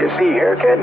You see here, kid?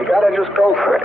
You gotta just go for it.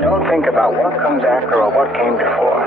Don't think about what comes after or what came before.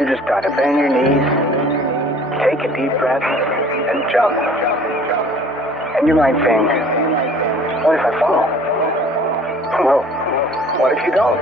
You just gotta bend your knees, take a deep breath, and jump. And you might think, what if I fall? Well, what if you don't?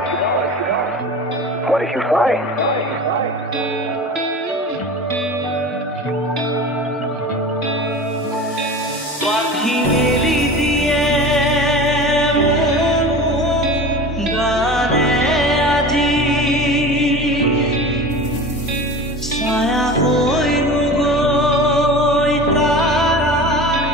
What if you fly?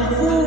Oh.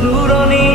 그러니?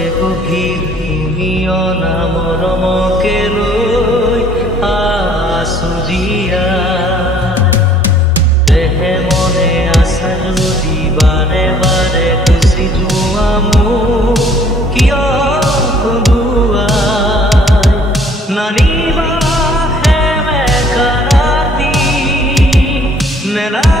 And I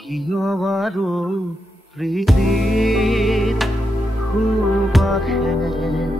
কিয় বাৰু প্ৰীতিত সুবাসে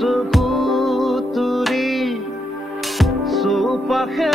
দুচকু তুলি চৌপাশে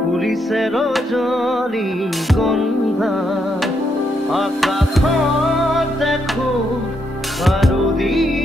ফুলিছে ৰজনী গন্ধা। আকাশত দেখো খাৰুদি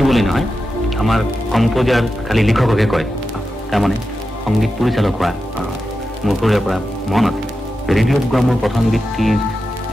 নহয় লিখিবলৈ নয় আমার কম্পোজার খালি লিখককে কয়। তাৰমানে সংগীত পৰিচালক হোৱা মোৰ সৰুৰে পৰা মন আছে। ৰেডিঅ'ত গোৱা মোৰ প্ৰথম বৃত্তির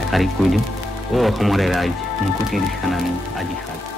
এষাৰি কৈ দিওঁ। অ' অসমৰে ৰাইজ মুকুটির খানানি আজি সাজ।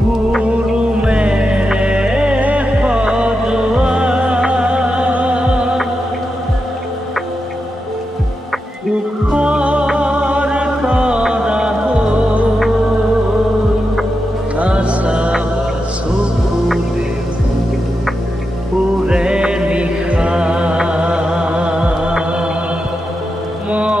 Oh.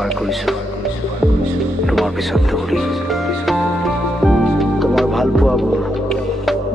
পাৰ কৰিছোঁ তোমাৰ পিছত দৌৰি তোমাৰ ভালো পোৱাবোৰ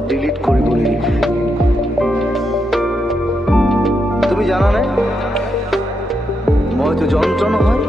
ডিলিট কৰিবলৈ তুমি জানানে মইতো যন্ত্ৰ নহয়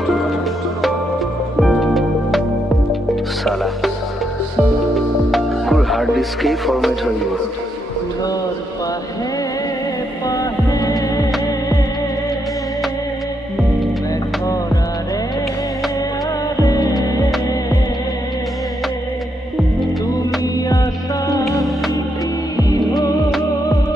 চালা মোৰ হাৰ্ড ডিস্কেই ফৰ্মেট হৈ গ'ল।